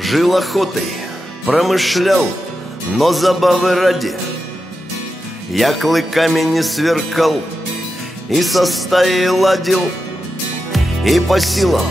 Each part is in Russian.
Жил охотой, промышлял, но забавы ради. Я клыками не сверкал и со стаей И по силам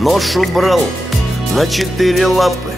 нож убрал на четыре лапы.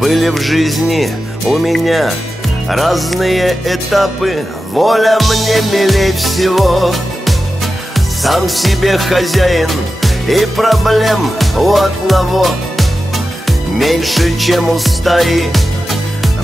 Были в жизни у меня разные этапы. Воля мне милей всего. Сам себе хозяин и проблем у одного – Меньше, чем у стаи.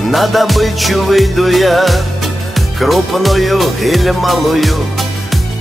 На добычу выйду я Крупную или малую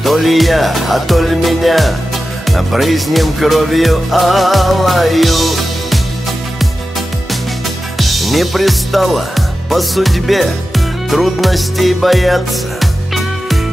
То ли я, а то ли меня Брызнем кровью алаю Не пристало по судьбе Трудностей бояться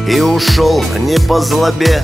И ушел не по злобе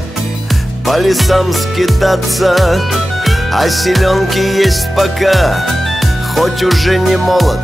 По лесам скитаться. А селенки есть пока Хоть уже не молод.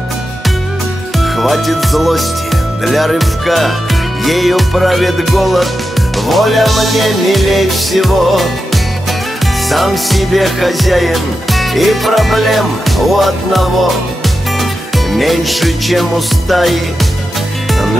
Хватит злости для рывка Ею правит голод Воля мне милей всего. Сам себе хозяин И проблем у одного. Меньше, чем у стаи.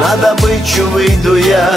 На добычу выйду я.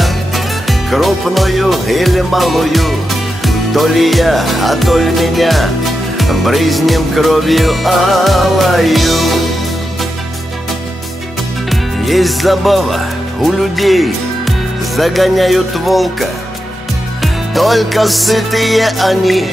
Крупную или малую. То ли я, а то ли меня. Брызнем кровью алаю. Есть забава у людей Загоняют волка Только сытые они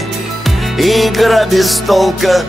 Игра без толка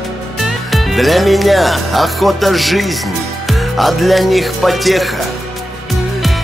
Для меня охота жизнь А для них потеха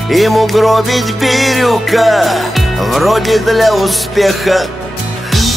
Им угробить бирюка Вроде для успеха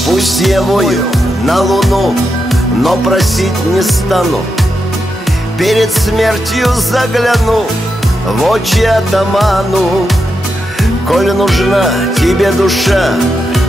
Пусть я вою на луну, но просить не стану. Перед смертью загляну в очи атаману. Коль нужна тебе душа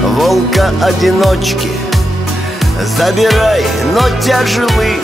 волка-одиночки, Забирай, но тяжелы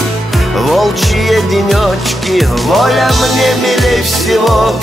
волчьи денечки. Воля мне милей всего,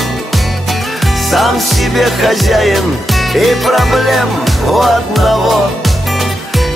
сам себе хозяин и проблем у одного —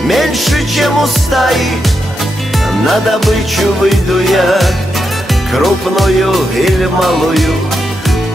Меньше, чем у стаи На добычу выйду я Крупную или малую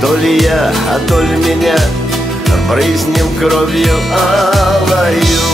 То ли я, а то ли меня Брызнем кровью алаю.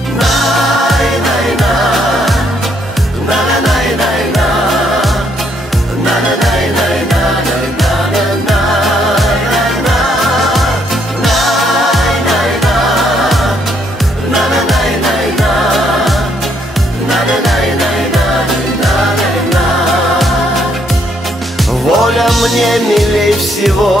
Воля мне милей всего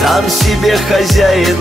Сам себе хозяин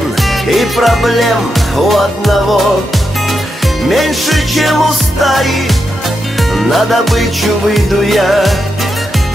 И проблем у одного. Меньше, чем у стаи На добычу выйду я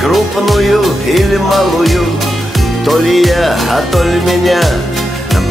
Крупную или малую. То ли я, а то ли меня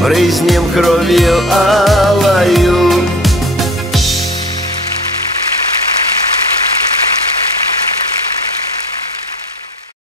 Брызнем кровью алаю